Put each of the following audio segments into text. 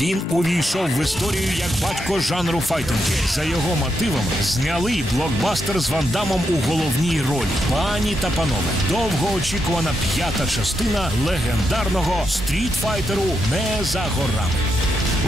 Він увійшов в історію як батько жанру файтинги. За його мотивами зняли блокбастер з Вандамом у головній ролі. Пані та панове, довгоочікувана п'ята частина легендарного стрітфайтеру не за горами.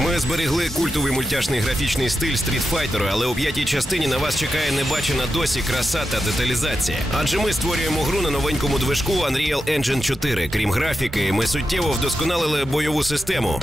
Ми зберегли культовий мультяшний графічний стиль стрітфайтеру, але у п'ятій частині на вас чекає небачена досі краса та деталізація. Адже ми створюємо гру на новенькому движку Unreal Engine 4. Крім графіки, ми суттєво вдосконалили бойову систему.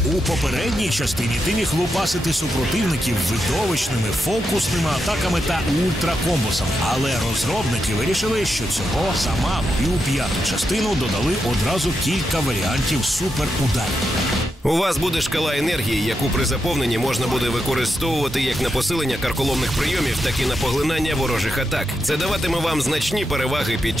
У попередній частині ти міг лупасити супротивників видовищними фокусними атаками та ультракомбосами. Але розробники вирішили, що цього замало, і у п'яту частину додали одразу кілька варіантів суперударів. У вас буде шкала енергії, яку при заповненні можна буде використовувати як на посилення карколомних прийомів, так і на поглинання ворожих атак. Це даватиме вам значні переваги під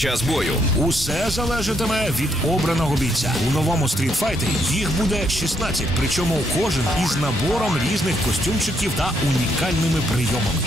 час бою. Усе залежатиме від обраного бійця. У новому стрітфайтері їх буде 16, причому кожен із набором різних костюмчиків та унікальними прийомами.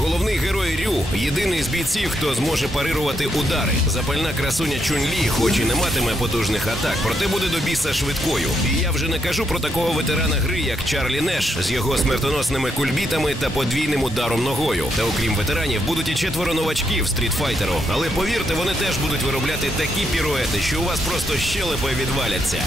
Головний герой Рю єдиний з бійців, хто зможе парирувати удари. Запальна красуня Чунлі, хоч і не матиме потужних атак, проте буде до біса швидкою. І я вже не кажу про такого ветерана гри, як Чарлі Неш з його смертоносними кульбітами та подвійним ударом ногою. Та окрім ветеранів, будуть і четверо новачків стрітфайтеру. Але повірте, вони теж будуть виробляти такі піруети, що у вас просто щелепи відваляться.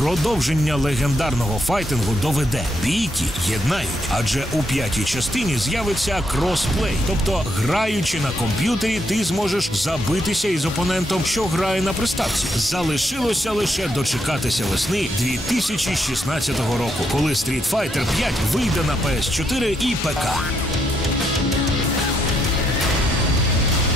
Продовження легендарного файтингу доведе бійки єднають, адже у п'ятій частині з'явиться кросплей, тобто граючи на комп'ютері, ти зможеш забитися із опонентом, що грає на приставці. Залишилося лише дочекатися весни 2016 року, коли Street Fighter 5 вийде на PS4 і ПК.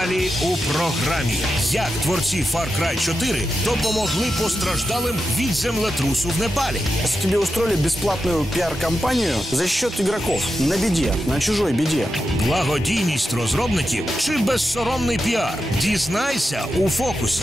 Далі у програмі як творці Far Cry 4 допомогли постраждалим від землетрусу в Непалі. Тебе устроили бесплатную пиар-компанию за счет игроков. На беде, на чужой беде. Благодійність розробників чи безсоромний піар? Дізнайся у фокусі.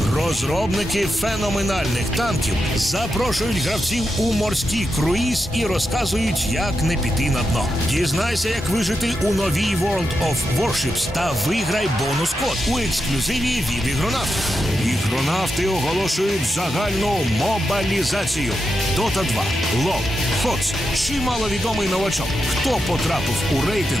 Розробники феноменальних танків запрошують гравців у морський круїз і розказують, як не піти на дно. Дізнайся, як вижити у новій World of Warships та виграй бонус-код у ексклюзиві від ігронавтів. Ігронавти оголошують загальну мобалізацію. Dota 2, LoL, HOTS чи маловідомий новачок. Хто потрапив у рейтинг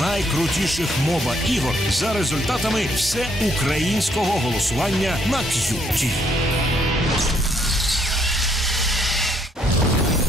найкрутіших моба ігор за результатами всеукраїнського голосування на QT.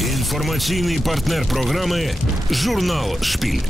Інформаційний партнер програми Журнал Шпіль.